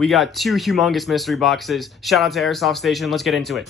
we got two humongous mystery boxes. Shout out to Airsoft Station. Let's get into it.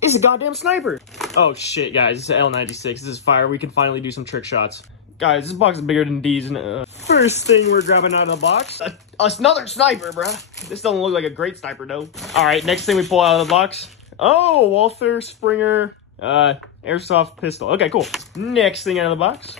It's a goddamn sniper. Oh shit, guys. It's an L96. This is fire. We can finally do some trick shots. Guys, this box is bigger than D's. Uh, first thing we're grabbing out of the box. Uh, another sniper, bruh. This doesn't look like a great sniper, though. All right, next thing we pull out of the box. Oh, Walther Springer uh, airsoft pistol. Okay, cool. Next thing out of the box.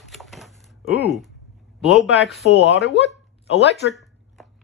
Ooh, blowback full auto. What? Electric.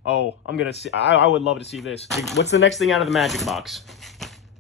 Oh, I'm gonna see. I, I would love to see this. What's the next thing out of the magic box?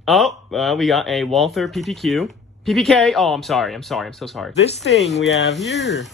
Oh, uh, we got a Walther PPQ. PPK. Oh, I'm sorry. I'm sorry. I'm so sorry. This thing we have here.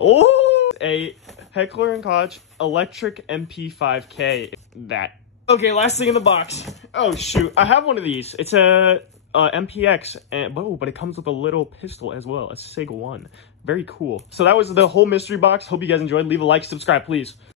Oh, a Heckler and Koch electric MP5K. That. Okay, last thing in the box. Oh shoot, I have one of these. It's a uh, MPX, and oh, but it comes with a little pistol as well, a Sig One. Very cool. So that was the whole mystery box. Hope you guys enjoyed. Leave a like, subscribe, please.